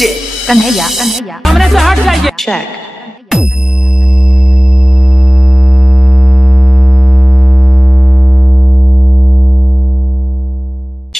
कन्हैया कन्हैया सामने से हट जाइए check,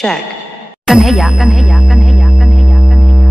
check, कन्हैया कन्हैया कन्हैया कन्हैया कन्हैया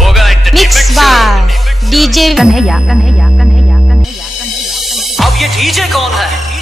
होगा mix by DJ Kanhaiya Kanhaiya Kanhaiya Kanhaiya Kanhaiya. अब ये डीजे कौन है?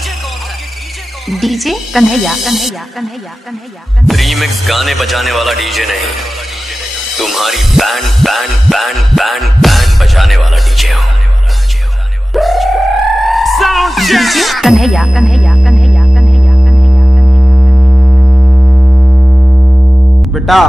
डीजे कन्हैया कन्हैया कन्हैया कन्हैया रीमिक्स गाने बजाने वाला डीजे नहीं। तुम्हारी band band band band band बजाने वाला डीजे हो। डीजे कन्हैया कन्हैया कन्हैया कन्हैया कन्हैया। बेटा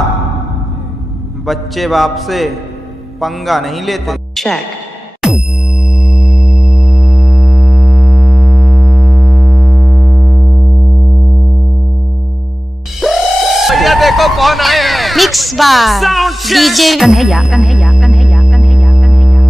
बच्चे बाप से पंगा नहीं लेते। Check, mix by DJ Kanhaiya Kanhaiya Kanhaiya Kanhaiya Kanhaiya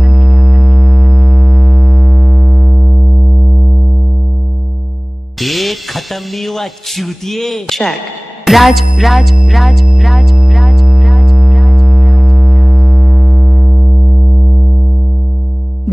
Kanhaiya खत्म नहीं हुआ चूतिए check, राज राज राज राज राज राज राज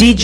DJ,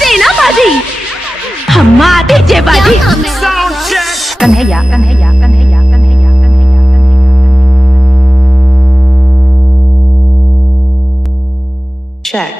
सेना बाजी हमारे जे बाजी check,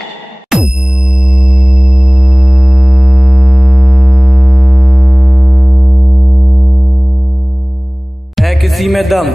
है किसी में दम?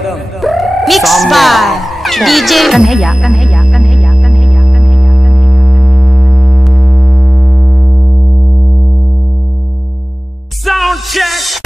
Mix by DJ Kanhaiya Kanhaiya Kanhaiya Kanhaiya Kanhaiya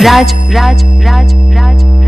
Raj Raj Raj Raj.